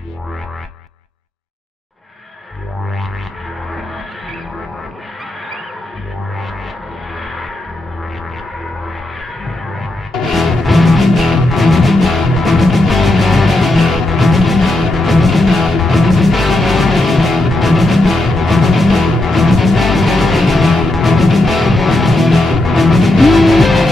Bye.